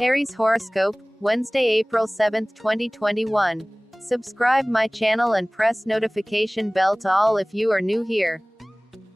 Aries Horoscope, Wednesday, April 7, 2021. Subscribe my channel and press notification bell to all if you are new here.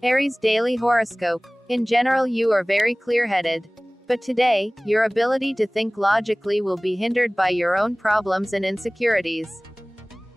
Aries Daily Horoscope. In general you are very clear-headed. But today, your ability to think logically will be hindered by your own problems and insecurities.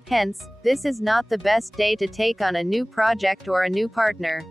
Hence, this is not the best day to take on a new project or a new partner.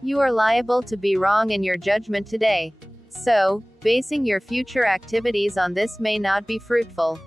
You are liable to be wrong in your judgment today. So, basing your future activities on this may not be fruitful.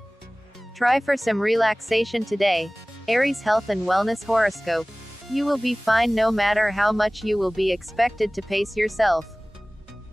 Try for some relaxation today. Aries Health and Wellness Horoscope. You will be fine no matter how much you will be expected to pace yourself.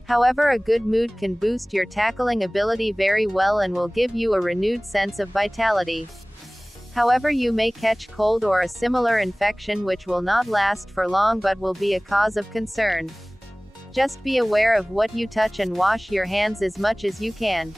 However, a good mood can boost your tackling ability very well and will give you a renewed sense of vitality. However, you may catch cold or a similar infection which will not last for long but will be a cause of concern. Just be aware of what you touch and wash your hands as much as you can.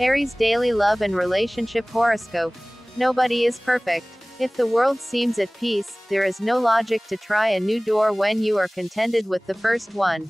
Aries Daily Love and Relationship Horoscope. Nobody is perfect. If the world seems at peace, there is no logic to try a new door when you are contented with the first one.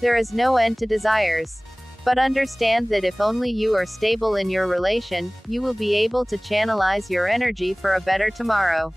There is no end to desires. But understand that if only you are stable in your relation, you will be able to channelize your energy for a better tomorrow.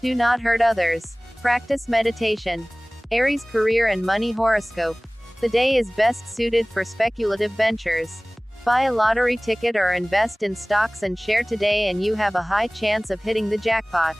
Do not hurt others. Practice meditation. Aries career and money horoscope. The day is best suited for speculative ventures. Buy a lottery ticket or invest in stocks and share today and you have a high chance of hitting the jackpot.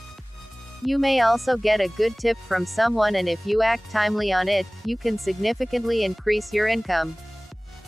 You may also get a good tip from someone and if you act timely on it, you can significantly increase your income.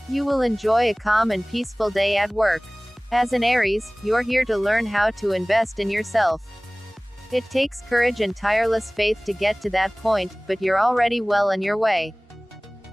You will enjoy a calm and peaceful day at work. As an Aries, you're here to learn how to invest in yourself. It takes courage and tireless faith to get to that point, but you're already well on your way.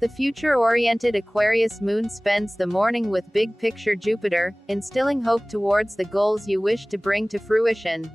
The future-oriented Aquarius moon spends the morning with big picture Jupiter, instilling hope towards the goals you wish to bring to fruition.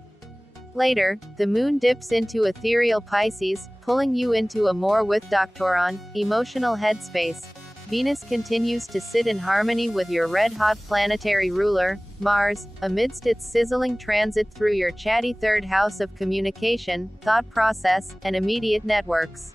Later, the moon dips into ethereal Pisces, pulling you into a more with Doctoron, emotional headspace. Venus continues to sit in harmony with your red-hot planetary ruler, Mars, amidst its sizzling transit through your chatty third house of communication, thought process, and immediate networks.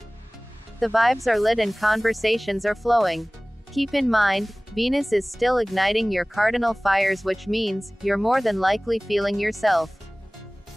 The vibes are lit and conversations are flowing. Keep in mind, Venus is still igniting your cardinal fires which means, you're more than likely feeling yourself.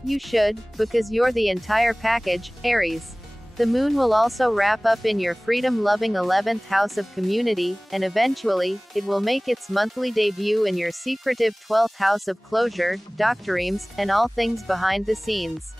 You should, because you're the entire package, Aries. The moon will also wrap up in your freedom-loving 11th house of community, and eventually, it will make its monthly debut in your secretive 12th house of closure, doctoremes, and all things behind the scenes.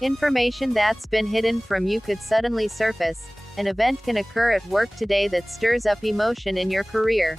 Information that's been hidden from you could suddenly surface. An event can occur at work today that stirs up emotion in your career.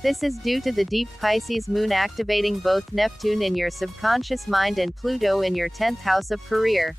This is due to the deep Pisces moon activating both Neptune in your subconscious mind and Pluto in your 10th house of career.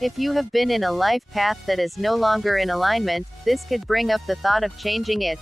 If you have been in a life path that is no longer in alignment, this could bring up the thought of changing it.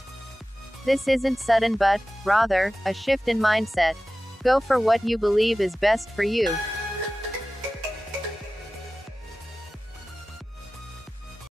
This isn't sudden but, rather, a shift in mindset. Go for what you believe is best for you.